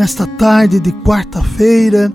nesta tarde de quarta-feira,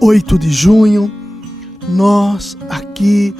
8 de junho, nós aqui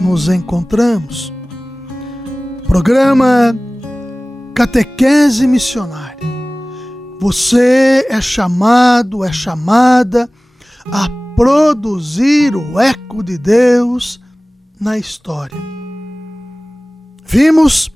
nos encontramos. Programa Catequese Missionária. Você é chamado, é chamada a produzir o eco de Deus na história. Vimos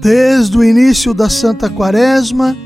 desde o início da Santa Quaresma,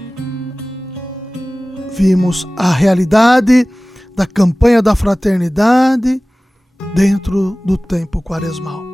vimos a realidade da campanha da fraternidade dentro do tempo quaresmal.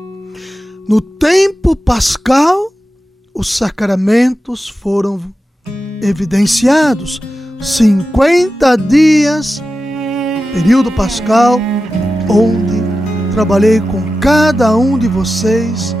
No tempo pascal, os sacramentos foram evidenciados. 50 dias, período pascal, onde trabalhei com cada um de vocês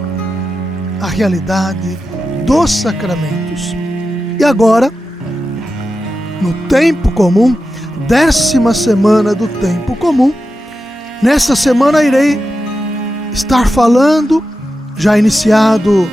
a realidade dos sacramentos. E agora, no tempo comum, décima semana do tempo comum, nesta semana irei estar falando, já iniciado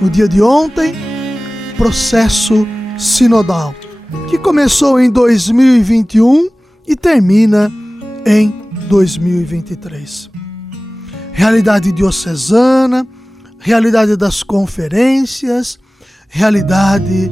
no dia de ontem, processo sinodal, que começou em 2021 e termina em 2023. Realidade diocesana, realidade das conferências, realidade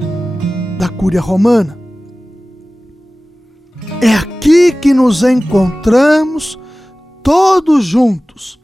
da Cúria Romana. É aqui que nos encontramos todos juntos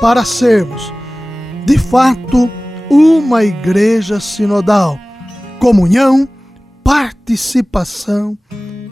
para sermos, de fato, uma igreja sinodal, comunhão, participação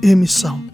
e missão.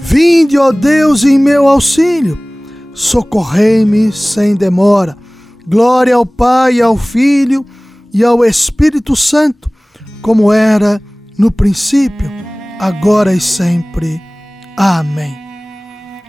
Vinde, ó Deus, em meu auxílio, socorrei-me sem demora. Glória ao Pai, ao Filho e ao Espírito Santo, como era no princípio, agora e sempre. Amém.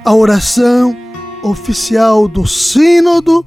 A oração oficial do Sínodo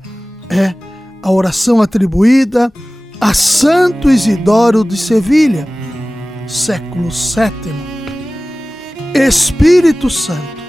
é a oração atribuída a Santo Isidoro de Sevilha, século VII. Espírito Santo,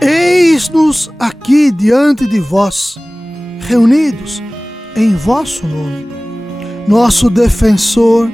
eis-nos aqui diante de vós, reunidos em vosso nome. Nosso defensor,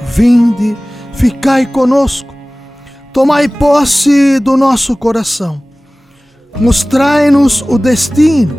vinde, ficai conosco, tomai posse do nosso coração, mostrai-nos o destino,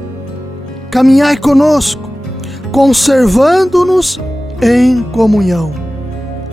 caminhai conosco, conservando-nos em comunhão.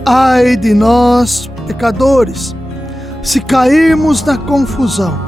Ai de nós, pecadores, se cairmos na confusão,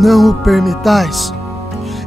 não o permitais.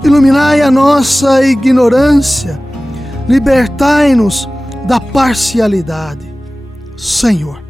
Iluminai a nossa ignorância, libertai-nos da parcialidade. Senhor,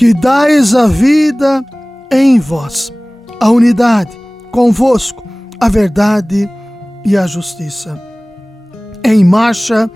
que dais a vida em vós, a unidade, convosco, a verdade e a justiça. Em marcha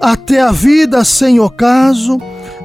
até a vida sem ocaso,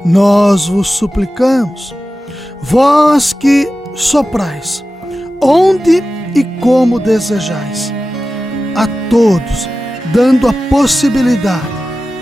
nós vos suplicamos. Vós que soprais, onde e como desejais, a todos, dando a possibilidade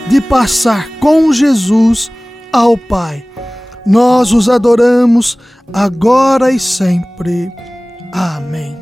de passar com Jesus ao Pai. Nós os adoramos agora e sempre. Amém.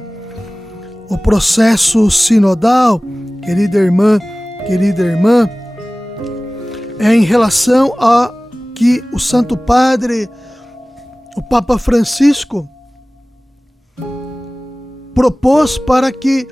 O processo sinodal, querida irmã, querida irmã, é em relação a que o Santo Padre, o Papa Francisco, propôs para que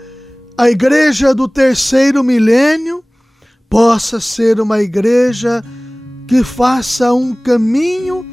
a igreja do terceiro milênio possa ser uma igreja que faça um caminho,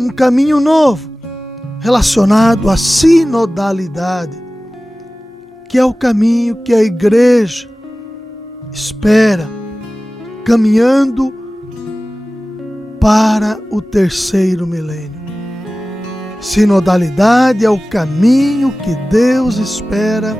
um caminho novo, relacionado à sinodalidade, que é o caminho que a igreja espera, caminhando para o terceiro milênio. Sinodalidade é o caminho que Deus espera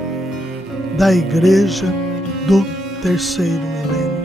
da igreja do terceiro milênio.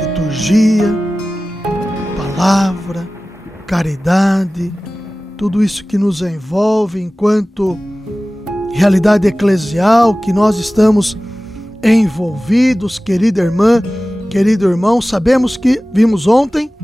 Liturgia, palavra, caridade, tudo isso que nos envolve enquanto realidade eclesial que nós estamos envolvidos, querida irmã, querido irmão, sabemos que vimos ontem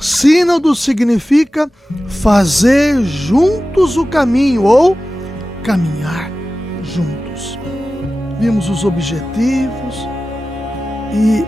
Sínodo significa fazer juntos o caminho ou caminhar juntos. Vimos os objetivos e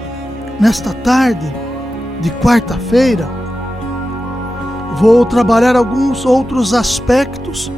nesta tarde de quarta-feira vou trabalhar alguns outros aspectos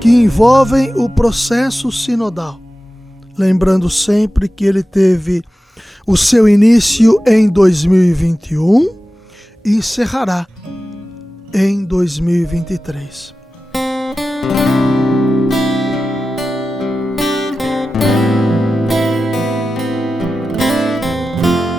que envolvem o processo sinodal. Lembrando sempre que ele teve o seu início em 2021 e encerrará em 2023.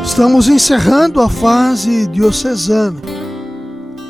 Estamos encerrando a fase diocesana,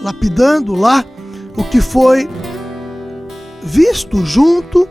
lapidando lá o que foi visto junto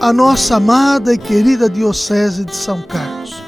à nossa amada e querida Diocese de São Carlos.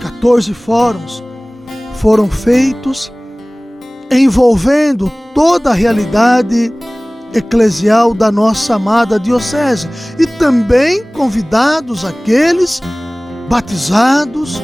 14 fóruns foram feitos envolvendo toda a realidade eclesial da nossa amada diocese e também convidados aqueles batizados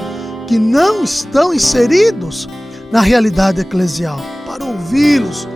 que não estão inseridos na realidade eclesial para ouvi-los,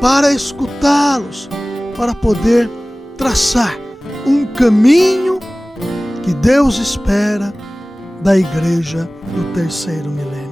para escutá-los, para poder traçar um caminho que Deus espera da igreja do terceiro milênio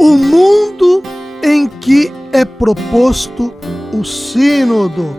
o mundo em que é proposto o sínodo.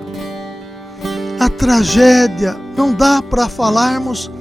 A tragédia, não dá para falarmos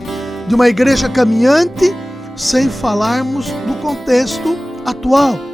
de uma igreja caminhante sem falarmos do contexto atual.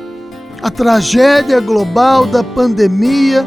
A tragédia global da pandemia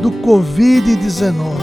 do Covid-19.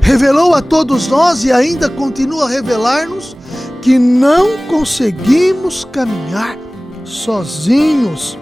Revelou a todos nós e ainda continua a revelar-nos que não conseguimos caminhar sozinhos.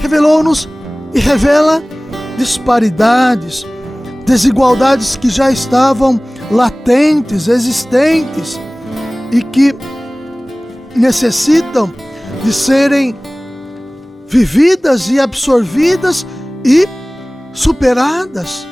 Revelou-nos e revela disparidades, desigualdades que já estavam latentes, existentes e que necessitam de serem vividas e absorvidas e superadas.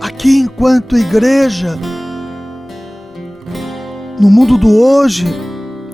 Aqui, enquanto igreja, no mundo do hoje,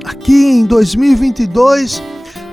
aqui em 2022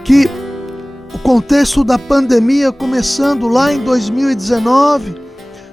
que o contexto da pandemia começando lá em 2019,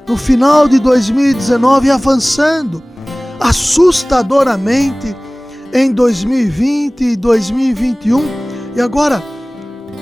no final de 2019 avançando assustadoramente em 2020 e 2021 e agora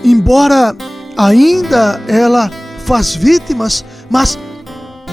embora ainda ela faz vítimas, mas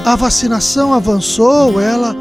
a vacinação avançou, ela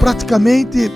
praticamente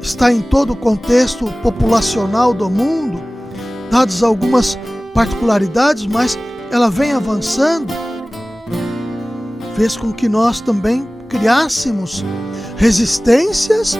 está em todo o contexto populacional do mundo, dadas algumas particularidades, mas ela vem avançando, fez com que nós também criássemos resistências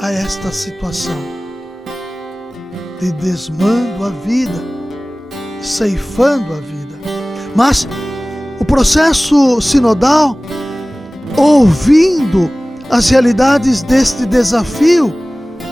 a esta situação de desmando a vida, ceifando a vida. Mas o processo sinodal, ouvindo as realidades deste desafio,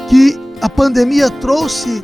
que a pandemia trouxe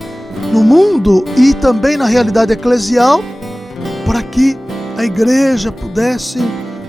no mundo e também na realidade eclesial, para que a igreja pudesse,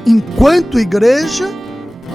enquanto igreja,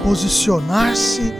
posicionar-se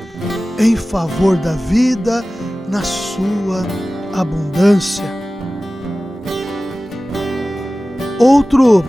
em favor da vida na sua abundância. Outro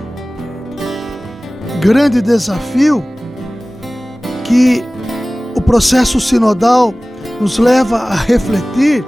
grande desafio que o processo sinodal nos leva a refletir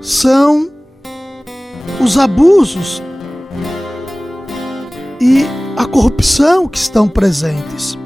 são os abusos e a corrupção que estão presentes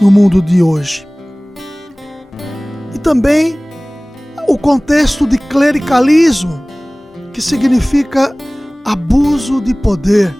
no mundo de hoje. E também o contexto de clericalismo, que significa abuso de poder.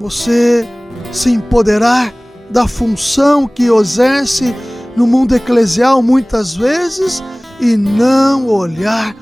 Você se empoderar da função que exerce no mundo eclesial muitas vezes e não olhar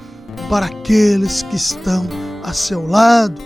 para aqueles que estão a seu lado,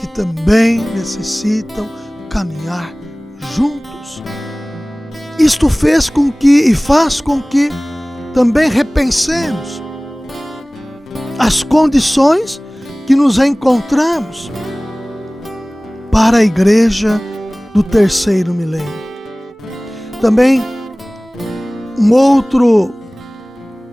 que também necessitam caminhar juntos. Isto fez com que e faz com que também repensemos as condições que nos encontramos para a igreja do terceiro milênio. Também um outro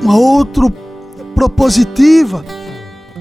uma outra propositiva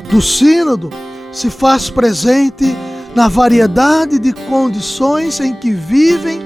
do sínodo se faz presente na variedade de condições em que vivem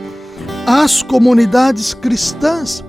as comunidades cristãs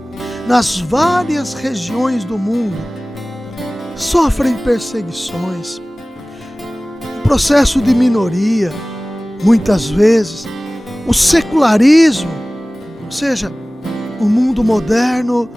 nas várias regiões do mundo. Sofrem perseguições, processo de minoria, muitas vezes, o secularismo, ou seja, o mundo moderno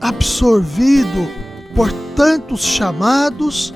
absorvido por tantos chamados,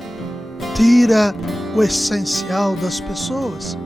tira o essencial das pessoas.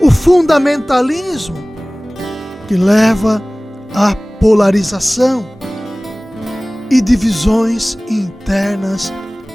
O fundamentalismo, que leva à polarização e divisões internas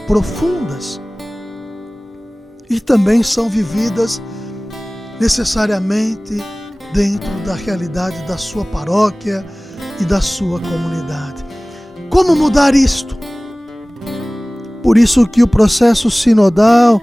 profundas. E também são vividas necessariamente dentro da realidade da sua paróquia e da sua comunidade. Como mudar isto? Por isso que o processo sinodal,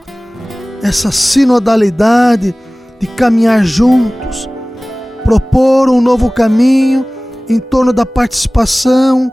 essa sinodalidade de caminhar juntos, propor um novo caminho em torno da participação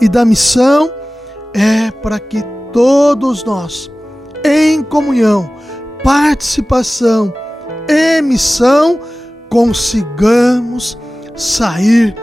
e da missão, é para que todos nós, em comunhão, participação e missão, consigamos sair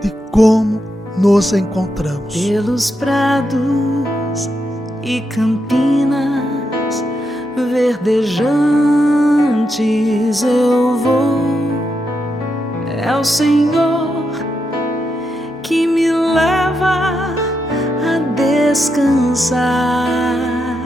de como nos encontramos. Pelos prados e campinas verdejantes eu vou. É o Senhor descansar.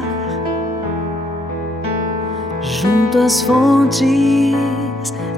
Junto às fontes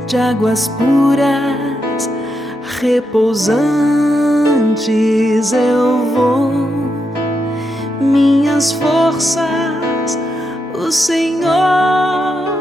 de águas puras, repousantes eu vou. Minhas forças, o Senhor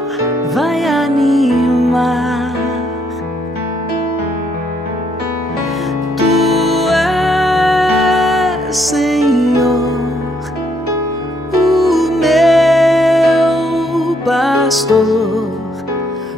pastor,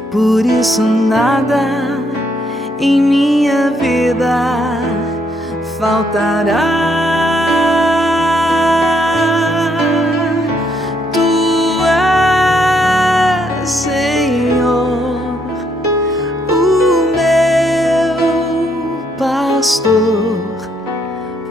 por isso nada em minha vida faltará.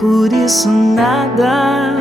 por isso nada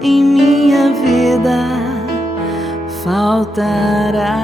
em minha vida faltará.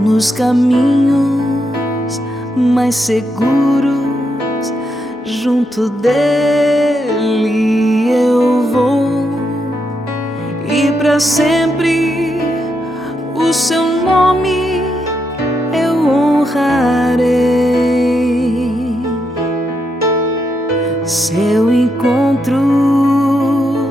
Nos caminhos mais seguros, junto dele eu vou, e para sempre o seu nome eu honrarei.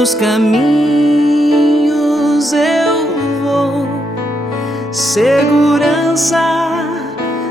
Nos caminhos eu vou. Segurança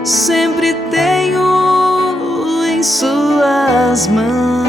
sempre tenho em suas mãos.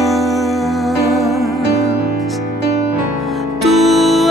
Tu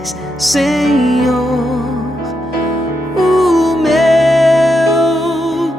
és Senhor.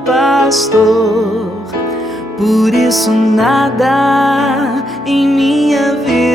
pastor, por isso nada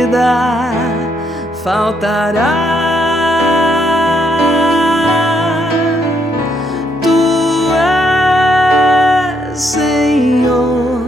vida faltará. Senhor,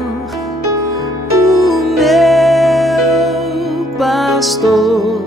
o meu pastor,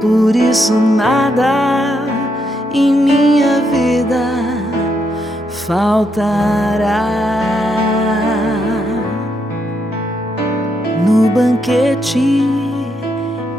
por isso nada em minha vida faltará. No banquete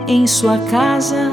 em sua casa,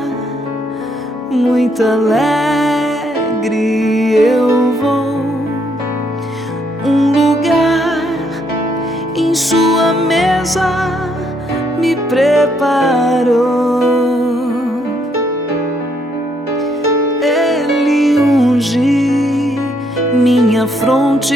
muito alegre eu vou. Um lugar em sua mesa me preparou. minha fronte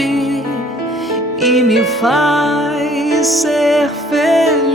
e me faz ser feliz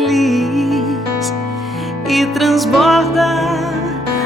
transborda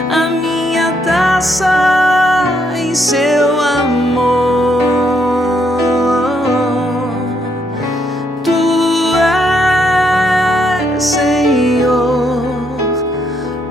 a minha taça em seu amor. Tu és, Senhor,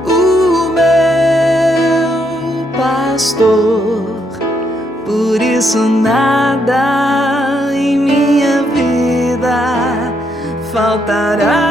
o meu pastor, por isso nada em minha vida faltará.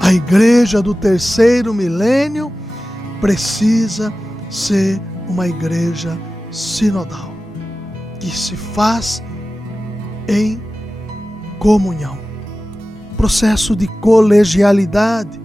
A igreja do terceiro milênio precisa ser uma igreja sinodal, que se faz em comunhão. Processo de colegialidade.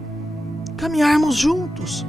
Caminharmos juntos,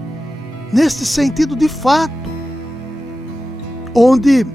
neste sentido de fato, onde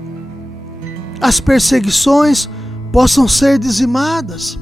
as perseguições possam ser dizimadas,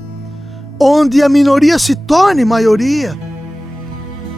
onde a minoria se torne maioria,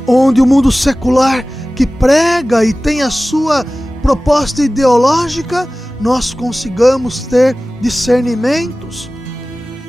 onde o mundo secular que prega e tem a sua proposta ideológica, nós consigamos ter discernimentos.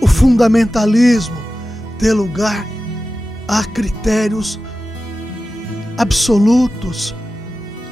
O fundamentalismo dê lugar a critérios absolutos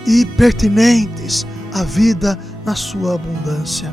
e pertinentes à vida na sua abundância.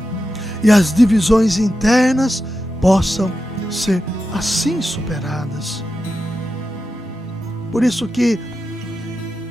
E as divisões internas possam ser assim superadas. Por isso que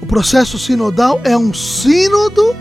o processo sinodal é um sínodo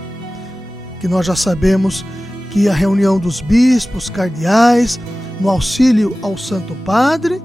que nós já sabemos que a reunião dos bispos, cardeais, no auxílio ao Santo Padre,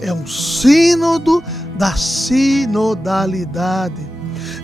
é um sínodo da sinodalidade.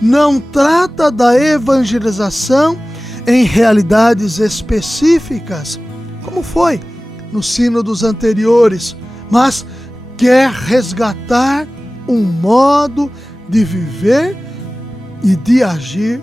Não trata da evangelização em realidades específicas, como foi nos sínodos anteriores, mas quer resgatar um modo de viver e de agir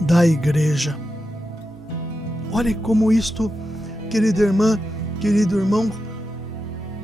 da igreja. Olhe como isto, querida irmã, querido irmão,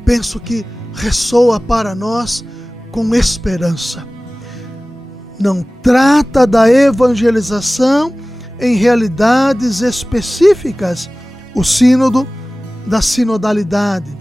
penso que ressoa para nós com esperança. Não trata da evangelização em realidades específicas, o sínodo da sinodalidade,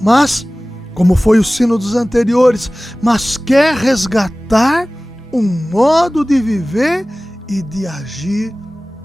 mas, como foi o sínodo dos anteriores, mas quer resgatar um modo de viver e de agir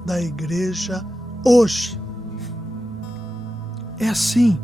da igreja hoje. É assim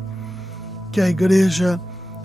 que a igreja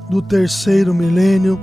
do terceiro milênio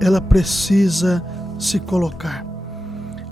ela precisa se colocar.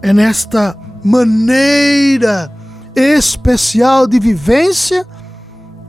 É nesta maneira especial de vivência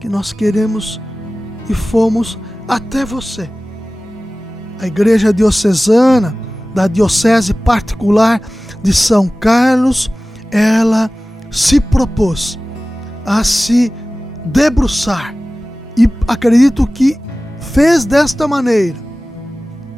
que nós queremos e fomos até você. A igreja diocesana da diocese particular de São Carlos, ela se propôs a se debruçar e acredito que fez desta maneira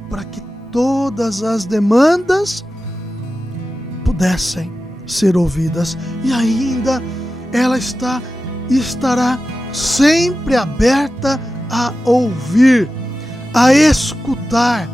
para que todas as demandas pudessem ser ouvidas e ainda ela está estará sempre aberta a ouvir, a escutar,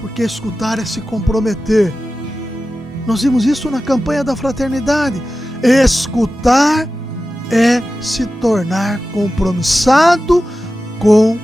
porque escutar é se comprometer. Nós vimos isso na campanha da fraternidade. Escutar é se tornar compromissado com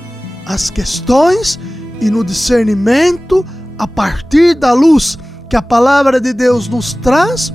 as questões e no discernimento a partir da luz que a palavra de Deus nos traz,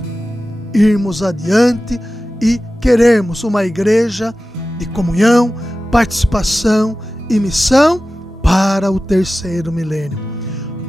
irmos adiante e queremos uma igreja de comunhão, participação e missão para o terceiro milênio.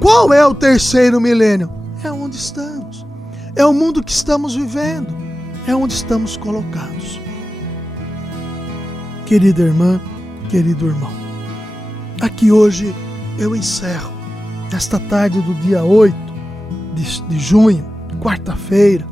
Qual é o terceiro milênio? É onde estamos. É o mundo que estamos vivendo. É onde estamos colocados. Querida irmã, querido irmão, aqui hoje eu encerro, nesta tarde do dia 8 de, de junho, quarta-feira,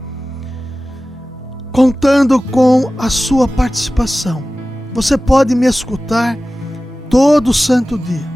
contando com a sua participação. Você pode me escutar todo santo dia,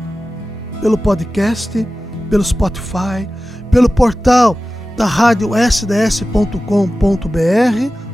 pelo podcast, pelo Spotify, pelo portal da rádio sds.com.br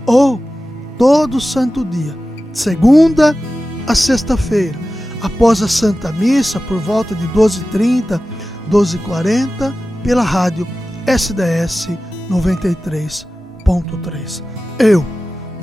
ou todo santo dia, segunda a sexta-feira, após a Santa Missa, por volta de 12h30, 12h40, pela rádio SDS 93.3. Eu,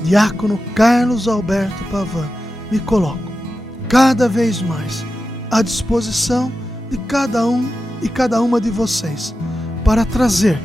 Diácono Carlos Alberto Pavan, me coloco cada vez mais à disposição de cada um e cada uma de vocês para trazer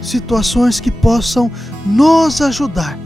situações que possam nos ajudar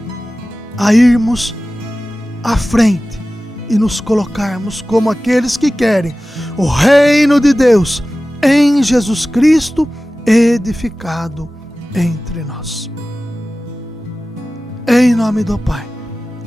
a irmos à frente e nos colocarmos como aqueles que querem o reino de Deus em Jesus Cristo edificado entre nós. Em nome do Pai,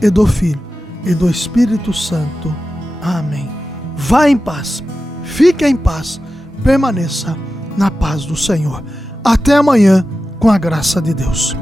e do Filho, e do Espírito Santo. Amém. Vá em paz, fique em paz, permaneça na paz do Senhor. Até amanhã, com a graça de Deus.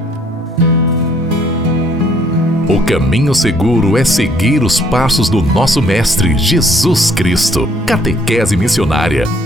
O caminho seguro é seguir os passos do nosso Mestre Jesus Cristo. Catequese Missionária.